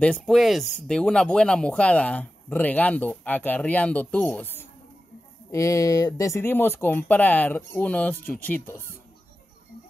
Después de una buena mojada, regando, acarreando tubos, eh, decidimos comprar unos chuchitos.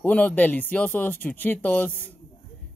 Unos deliciosos chuchitos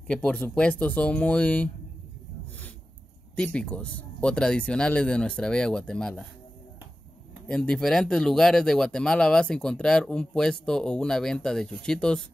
que por supuesto son muy típicos o tradicionales de nuestra bella Guatemala. En diferentes lugares de Guatemala vas a encontrar un puesto o una venta de chuchitos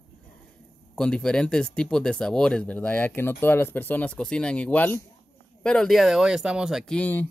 con diferentes tipos de sabores, ¿verdad? Ya que no todas las personas cocinan igual. Pero el día de hoy estamos aquí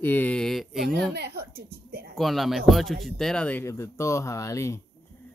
eh, en Con la un, mejor chuchitera. con la mejor chuchitera de, de todo jabalí.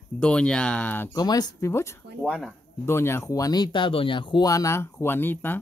Doña, ¿cómo es, Pipocho? Juana. Doña Juanita, Doña Juana, Juanita.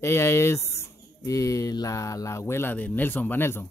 Ella es eh, la, la abuela de Nelson, va Nelson.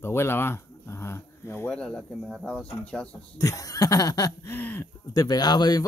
Tu abuela va. Ajá. Mi abuela, la que me agarraba cinchazos. ¿Te pegaba bien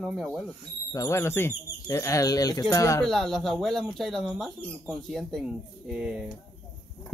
no, mi abuelo, sí. Tu abuelo, sí. El, el- el es que, que, estaba. siempre la- las abuelas, muchas y las mamás consienten. eh,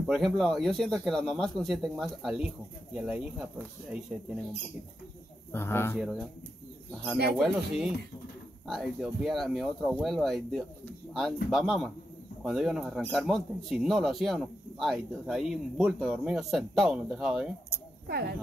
por ejemplo, yo siento que las mamás consienten más al hijo y a la hija, pues ahí se tienen un poquito. Ajá. Considero yo. Ajá, mi abuelo sí. Ay, Dios, viera a mi otro abuelo. Ay, Dios. Va mamá, cuando íbamos a arrancar monte, si no lo hacíamos, ay, Dios, ahí un bulto de hormigas sentado nos dejaba, ¿eh? Cara.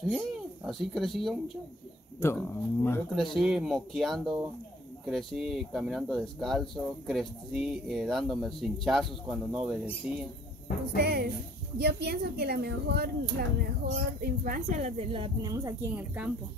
Sí, así crecí yo mucho. Toma. Yo crecí moqueando, crecí caminando descalzo, crecí eh, dándome cinchazos cuando no obedecía. Ustedes, yo pienso que la mejor, la mejor infancia la tenemos aquí en el campo.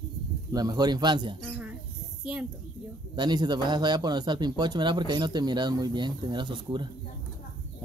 La mejor infancia. Ajá, siento yo. Dani, si te pasas allá por donde está el pimpocho, mira, porque ahí no te miras muy bien, te miras oscura.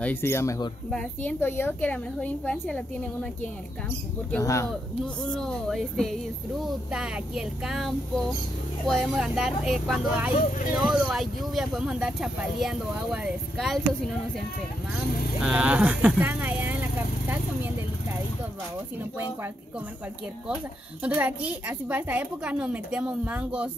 Ahí sí ya mejor. Va, siento yo que la mejor infancia la tiene uno aquí en el campo, porque Ajá. uno, uno, este, disfruta aquí el campo, podemos andar, eh, cuando hay lodo, hay lluvia, podemos andar chapaleando agua descalzo si no nos enfermamos. En Ah. cambio, los que están allá en capital son bien delicaditos, babos, y no pueden cual- comer cualquier cosa. Nosotros aquí, así para esta época, nos metemos mangos,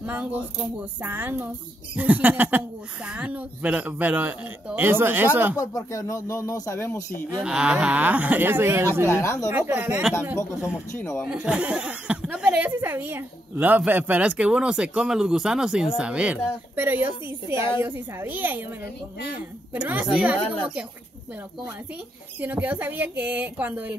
mangos con gusanos, cuchines con gusanos. Pero, pero, todo. eso, eso. por- porque no, no, no sabemos si viene. Ajá, eso iba a decir. Aclarando, ¿no? Porque tampoco somos chinos, vamos. No, pero yo sí sabía. No, pe- pero es que uno se come los gusanos sin saber. Pero yo sí ¿Qué sé, tal? yo sí sabía, yo me lo comía. Pero no ¿Ah, así, sí? así como que me lo como así, sino que yo sabía que cuando el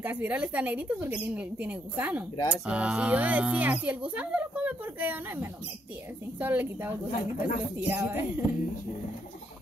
casviral está negrito es porque tiene, tiene gusano. Gracias. Ah. Y yo decía, si el gusano se lo come porque yo no, y me lo metía así. Solo le quitaba el gusanito y se lo tiraba.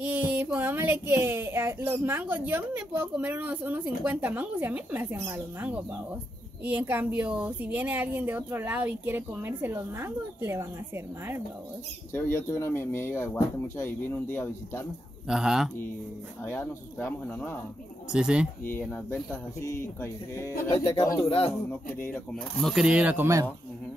Y pongámosle que eh, los mangos, yo me puedo comer unos, unos 50 mangos y a mí no me hacían mal los mangos, vos. Y en cambio, si viene alguien de otro lado y quiere comerse los mangos, le van a hacer mal, vos. Sí, yo tuve una mi, mi amiga de Guate mucha y vino un día a visitarme Ajá, y allá nos hospedamos en la nueva. Sí, sí. y en las ventas así callejeras no, no quería ir a comer. No quería ir a comer. No,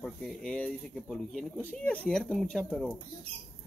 porque ella dice que por lo higiénico sí es cierto mucha pero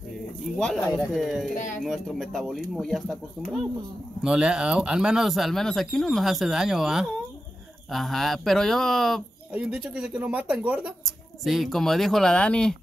eh, igual a que nuestro metabolismo ya está acostumbrado pues. No le, al menos, al menos aquí no nos hace daño, va. Ajá, pero yo, hay un dicho que dice que no mata engorda sí, como dijo la Dani,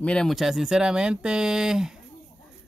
mire, muchachos, sinceramente,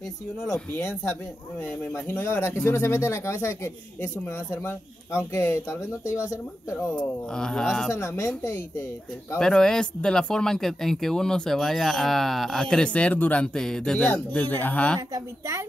Que si uno lo piensa, me, me- imagino yo, ¿verdad? Que si uno se mete en la cabeza de que eso me va a hacer mal, aunque tal vez no te iba a hacer mal, pero Ajá. lo haces en la mente y te, te causa. pero es de la forma en que, en que uno se vaya a, a crecer durante, desde, desde, la, en ajá. la capital,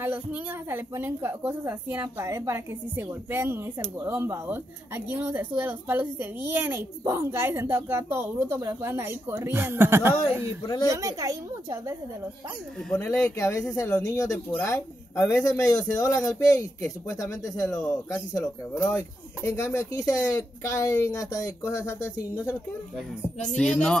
a los niños hasta le ponen co- cosas así en la pared para que si se golpean en ese algodón, vamos. Aquí uno se sube a los palos y se viene y ¡pum! cae sentado acá todo bruto, pero anda ahí corriendo. No, y Yo que- me caí muchas veces de los palos. Y ponerle que a veces a los niños de por ahí, a veces medio se doblan el pie y que supuestamente se lo, casi se lo quebró. Y en cambio aquí se caen hasta de cosas altas y no se los quebran. Los Sí, niños no.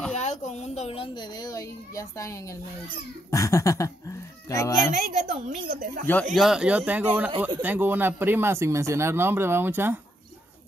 de ciudad con un doblón de dedo ahí ya están en el médico. Aquí el médico es domingo, te. Yo, yo, yo tengo una, tengo una prima, sin mencionar nombres, va mucha,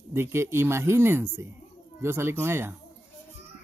de que imagínense, yo salí con ella,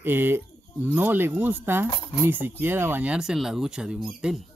eh, no le gusta ni siquiera bañarse en la ducha de un hotel.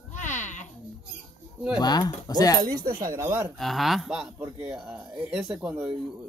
Va, o vos sea, saliste a grabar ajá, Va, porque ah, ese cuando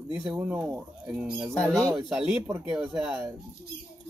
dice uno en algún Salí. lado, salí porque, o sea,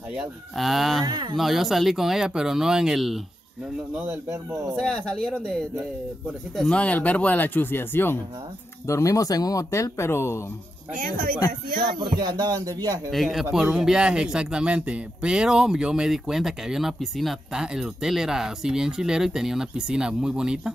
hay algo. ah, no, yo salí con ella, pero no en el, No, no, no del verbo. O sea, salieron de, de por decirte así, no en el verbo de la chuciación. Ajá. Dormimos en un hotel, pero En O sea, habitación. porque andaban de viaje. o sea, Eh, en por familia, un viaje, exactamente. Pero yo me di cuenta que había una piscina, tan, el hotel era así bien chilero y tenía una piscina muy bonita.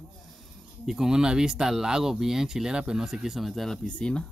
y con una vista al lago bien chilera, pero no se quiso meter a la piscina.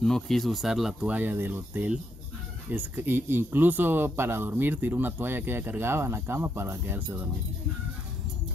No quiso usar la toalla del hotel. Es que- y- incluso para dormir tiró una toalla que ella cargaba en la cama para quedarse a dormir.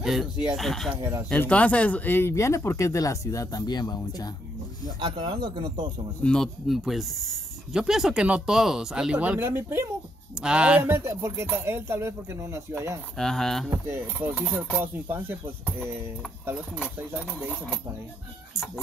Eh, Eso sí es exageración. entonces, eh, viene porque es de la ciudad también, va mucha. No, Aclarando que no todos son así. No, pues, yo pienso que no todos, al Sí, igual Mira, mi primo. Ah. Obviamente, porque ta- él tal vez porque no nació allá. Ajá. Sino que, pero sí hizo toda su infancia, pues eh, tal vez como 6 años de ahí se fue para allá.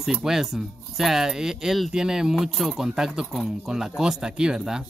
Sí, pues, o sea, e- él tiene mucho contacto con, con la costa aquí, ¿verdad?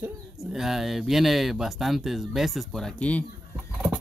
Eh, viene bastantes veces por aquí,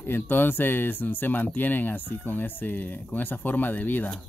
entonces se mantienen así con, ese, con esa forma de vida.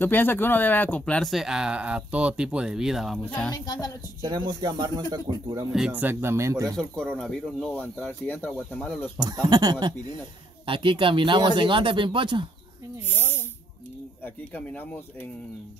Yo pienso que uno debe acoplarse a, a todo tipo de vida, vamos A mí me encantan los chichitos. Tenemos que amar nuestra cultura mucho. Exactamente. Por eso el coronavirus no va a entrar. Si entra a Guatemala, lo espantamos con aspirinas. Aquí caminamos en donde, Pimpocho. En el lodo. Aquí caminamos en,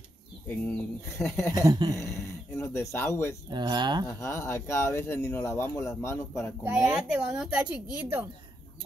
en, en los desagües. Ajá. Ajá, acá a veces ni nos lavamos las manos para comer. Cállate cuando uno está chiquito.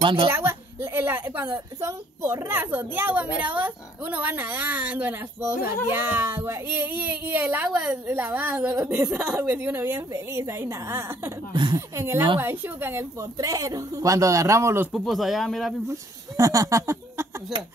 Cuando, El agua, el- el- cuando son porrazos de agua, mira vos, uno va nadando en las pozas de agua y, y, y el agua lavando los desagües y uno bien feliz ahí nadando. En el No. agua chuca, en el potrero. cuando agarramos los pupos allá, mira. O sea,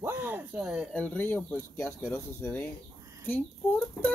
wow, o sea, el río, pues qué asqueroso se ve. ¿Qué importa?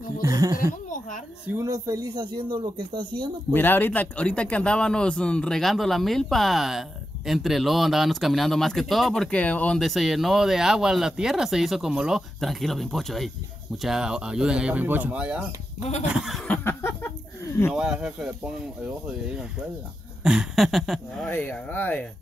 Nosotros queremos mojarnos. Si uno es feliz haciendo lo que está haciendo, pues Mira, ahorita, ahorita que andábamos regando la milpa, entre lo andábamos caminando más que todo porque donde se llenó de agua la tierra se hizo como lo. Tranquilo, Pimpocho, ahí. Mucha ayuden ahí, Pimpocho. mamá ya. No vaya a hacer que le pongan el ojo en la suegra. Oigan, oigan.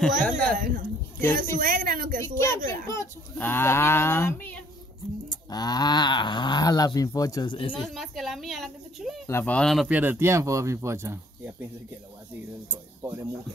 Suegra. Que suegra, no que ¿Y quién, suegra. Pimpocho? Ah. La mía. Ah, ah, la Pimpocho. es- no es más que la mía la que se chulea. la Paola no pierde tiempo, Pimpocho. Ella piensa que lo va a seguir el pobre- pobre mujer.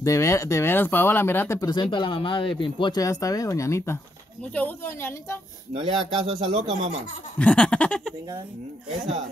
De, ver- de veras, Paola, mira, te presento a la mamá de Pimpocho ya esta vez, doña Anita. Mucho gusto, doña Anita. No le haga caso a esa loca, mamá. Venga, Esa,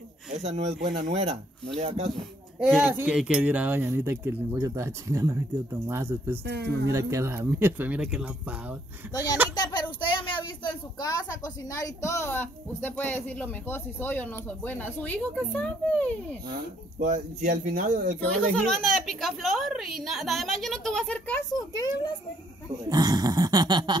esa no es buena nuera. No le haga caso. Es ¿Qué, así. qué, qué dirá doña Anita que el Pimpocho estaba chingando a mi tío Tomás? Después mira que la después mira que la Paola. Doña Anita, pero usted ya me ha visto en su casa cocinar y todo. ¿va? Usted puede decir lo mejor si soy o no soy buena. Su hijo, ¿qué sabe? Ah, pues, si al final el que Su va hijo elegir... solo anda de picaflor y nada. Además, yo no te voy a hacer caso. ¿Qué hablaste?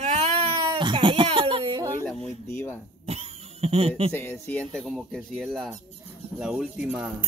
Ah, callado dijo. Muy diva. Se, se siente como que si es la, la última,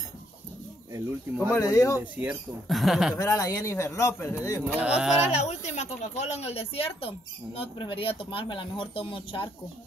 el último ¿Cómo le árbol dijo? del desierto. Como que fuera la Jennifer López, le dijo. No. Si vos fueras la última Coca-Cola en el desierto, no preferiría tomármela. Mejor tomo charco.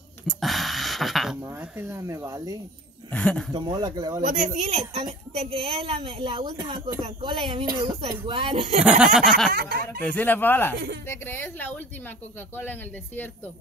Pues tomátela, me vale. Tomó la que le vale. Vos decirle, te crees la, la última Coca-Cola y a mí me gusta el guar. Decirle, Paola. ¿Te crees la última Coca-Cola en el desierto?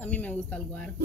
A mí me gusta el guar.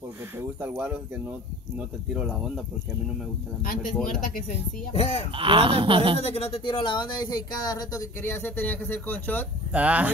Porque te gusta el guaro es que no, no te tiro la onda porque a mí no me gusta la Antes bola. muerta que sencilla. Eh, Mírame, por eso de que no te tiro la banda, dice, y cada reto que quería hacer tenía que ser con shot. Ah.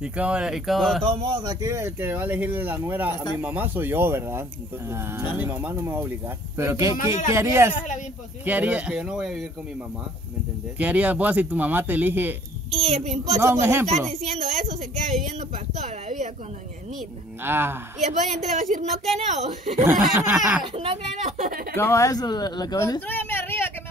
¿Y cómo? ¿Y cómo? No, de todos modos, aquí el que va a elegirle la nuera a mi mamá soy yo, ¿verdad? Entonces, Ah. a mi mamá no me va a obligar. ¿Pero qué, qué, harías? ¿Qué, Pero haría- es que yo no voy a vivir con mi mamá, ¿me entendés? ¿Qué harías vos si tu mamá te elige? Y el pimpocho, No, un por ejemplo. estar diciendo eso, se queda viviendo para toda la vida con doña Anita. Ah, Y después doña Anita le va a decir, no que no. no que no. ¿Cómo es eso? Lo que? Construyeme arriba que me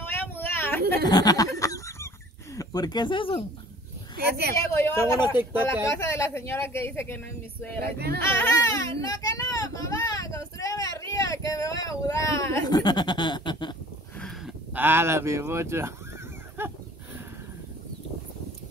voy a mudar. ¿Por qué es eso? Así llego yo a la, a la casa de la señora que dice que no es mi suegra. Ajá, no que no, mamá, construyeme arriba que me voy a mudar. Ah, la pipocho.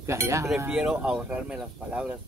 Calla. Prefiero ahorrarme las palabras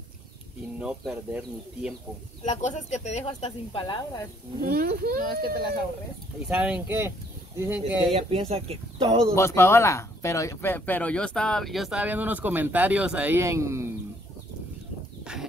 y no perder mi tiempo. La cosa es que te dejo hasta sin palabras. No es que te las ahorres. ¿Y saben qué? Dicen que, que ella piensa que todo... Vos, Paola, pero, pe- pero yo estaba yo estaba viendo unos comentarios ahí en,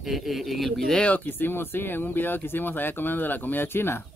en, en- en el video que hicimos, sí, en un video que hicimos allá comiendo de la comida china.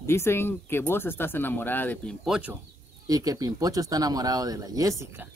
Dicen que vos estás enamorada de Pimpocho y que Pimpocho está enamorado de la Jessica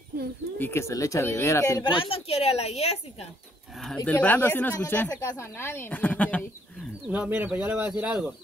y que se le echa de Y ver a que el Pimpocho. Brandon quiere a la Jessica. Ah, Y Del que la Brando sí no escuché. No le hace caso a nadie. bien, yo vi. No, miren, pues yo les voy a decir algo.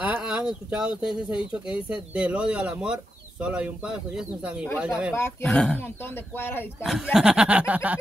¿Ha- ¿Han escuchado ustedes ese dicho que dice del odio al amor solo hay un paso y estos están igual, ya ven. papá, un montón de cuadras de distancia.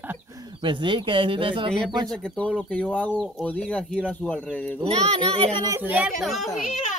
Pues sí, que decir eso ella piensa que todo lo que yo hago o diga gira a su alrededor. No, no, Ella eso no es cierto. no gira.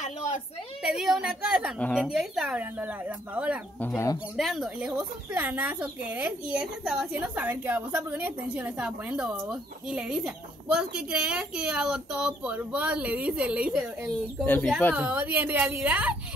Te digo una cosa, ¿no? Ajá. Que yo estaba hablando la, la Paola, Ajá. pero cobrando. Y le dijo, vos un planazo que eres. Y él se estaba haciendo saber que babosa, porque ni atención le estaba poniendo vos. Y le dice, vos qué crees que yo hago todo por vos. Le dice, le dice el, ¿cómo El se llama? Y en realidad,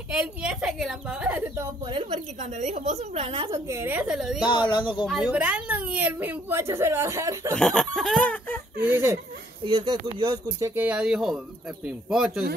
él piensa que la Paola hace todo por él. Porque cuando le dijo, vos un planazo que eres, se lo dijo Estaba hablando al conmigo. Brandon y el pimpocho se lo agarró. Y dice, y es que yo escuché que ella dijo, el pimpocho. y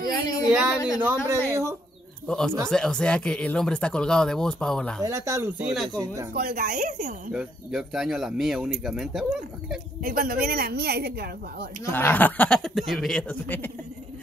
ya me ni nombre dijo. O, o- o sea, o sea que el hombre está colgado de vos, Paola. Él hasta alucina con. Colgadísimo. Yo, yo extraño a la mía únicamente. Bueno, Y cuando viene la mía, dice que por favor. No, Ah, de veras, eh.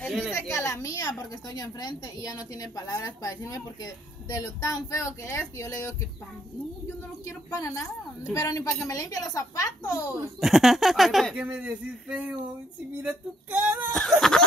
Él dice que a la mía, porque estoy yo enfrente y ya no tiene palabras para decirme porque de lo tan feo que es, que yo le digo que pa- no, quiero para nada, pero ni para que me limpie los zapatos. Ay, ¿por qué me decís feo? Si mira tu cara.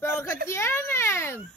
¿Pero qué tienes?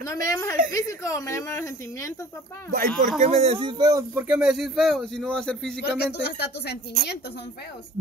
No miremos el físico, miremos los sentimientos, papá. Ay, ¿por qué me decís feo? ¿Por qué me decís feo? Si no va a ser Porque físicamente. tú, hasta tus sentimientos son feos.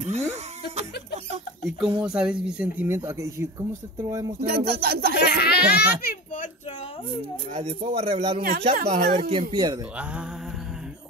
¿Y cómo sabes mis sentimientos? Ok, ¿y ¿Cómo se te lo voy a mostrar? a vos? ¡Ah, pimpocho! Ah, después voy a revelar unos chats, vas a ver quién pierde. Ah,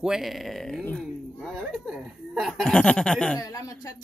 jue. Mm, ¿ya viste? Revelamos chat.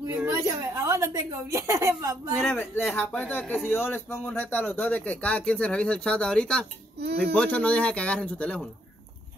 Mi pollo, me- a vos no te conviene, papá. Les apuesto que si yo les pongo un reto a los dos de que cada quien se revise el chat ahorita, mi pocho no deja que agarren su teléfono.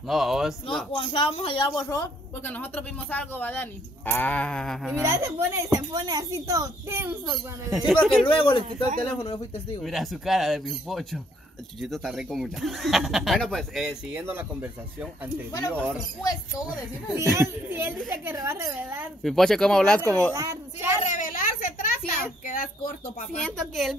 No, vos. No, cuando estábamos allá borró, porque nosotros vimos algo, va Dani. Ah. Y mira, se pone, se pone así todo tenso cuando le Sí, porque luego les quitó el teléfono, yo fui testigo. Mira su cara de pimpocho. El chuchito está rico mucho. bueno, pues, eh, siguiendo la conversación anterior. Bueno, por supuesto, decimos. Si él, si él dice que va a revelar, Pimpocho, ¿cómo hablas? Como. Si de revelar se trata, Sí. quedas corto, papá. siento que el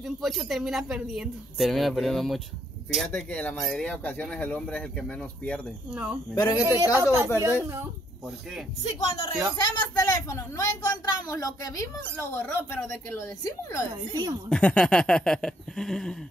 pimpocho termina perdiendo. Termina perdiendo mucho. Fíjate que en la mayoría de ocasiones el hombre es el que menos pierde. No. Pero en este caso va a ocasión, perder. no. ¿Por qué? Si cuando revisemos teléfono no encontramos lo que vimos, lo borró, pero de que lo decimos, lo decimos.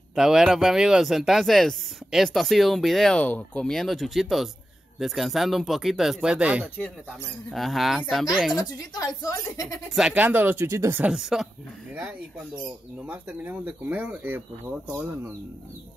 Está bueno, pues amigos. Entonces, esto ha sido un video comiendo chuchitos, descansando un poquito después Sacando de. chisme también. Ajá, Y sacando también. los chuchitos al sol. Sacando los chuchitos al sol. Mira, y cuando nomás terminemos de comer, eh, por favor, Paola, no,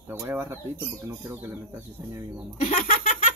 te voy a llevar rapidito porque no quiero que le metas cizaña a mi mamá.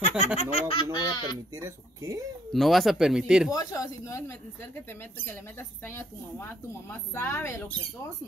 No, no voy a permitir eso. ¿Qué? No vas a permitir. Pocho, si no es menester que te mete, que le metas cizaña a tu mamá, tu mamá sabe lo que sos.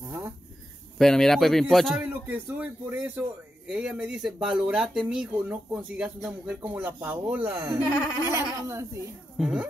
Ajá. Pero mira, Porque Pimpocho. sabe lo que soy, por eso ella me dice, valorate, mijo, no consigas una mujer como la Paola. Sí, la conocí. ¿Ah?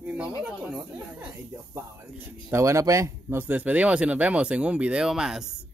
Mi mamá la conoce. Ay, Dios, Paola. Está bueno, pues. Nos despedimos y nos vemos en un video más.